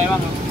台湾の。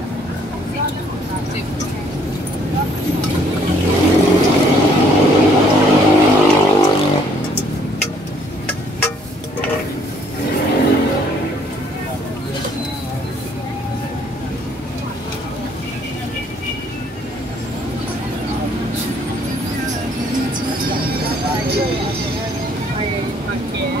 わけ。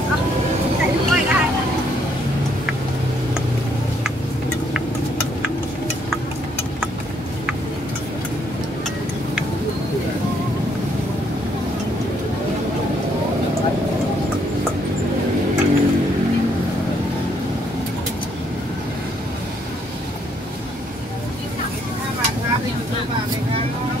regalo.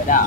ยได้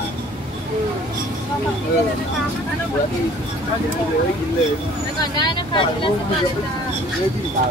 หัวที่ไม่เลืกินเลยไปก่อนได้นะคะที่ราชการค่ะไม่ที่ตา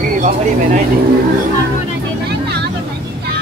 ที่เขาไม่ได้ไปไหนดิไปไหนจ้าไปไหนจ้า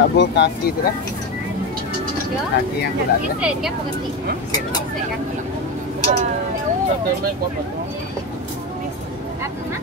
เอ่อเดี๋ยวแป๊บนึงนะ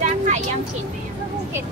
จะขายยำเผ็ดไหมอะเผ็ด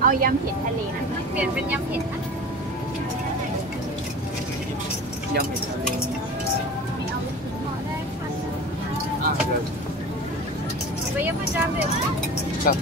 เอายำเผ็ดทะเลนะเปลี่ยนเป็นยำเผ็ดนะ Yang hitam ni. Ah, dah. ไปยำประจำเลยนะ Stop.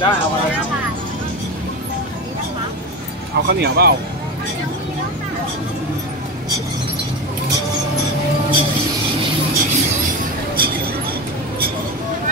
ได้เอาอะไร5บาทนี่นะคะเอาข้าวเหนียวเปล่าไม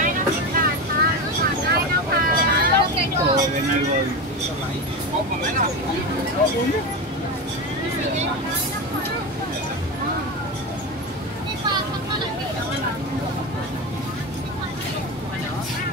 ่นะสิบบาทค่ะได้นะคะโอเคโอ้เป็นไงเลยหมดยังไก่อะไม่มีละ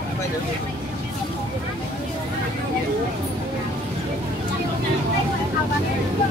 เอาไก่แล้วงเงี้ยน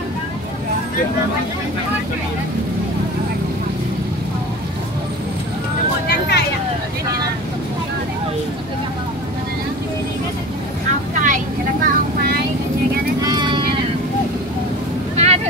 ะคะมา ถ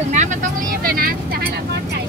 ึงนะมันต้องรีบเลยนะที่จะให้เราทอดไก่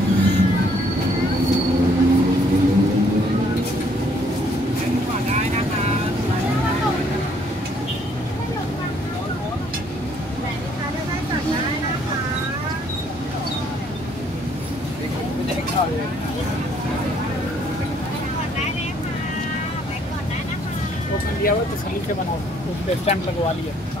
वो तो सही से बनाओ उस उसमें स्टैंड लगवा लिया।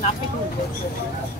Nothing.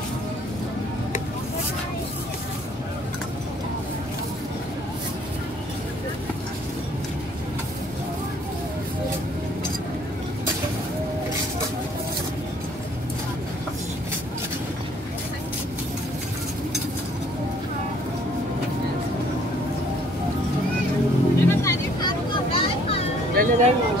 لا لا لا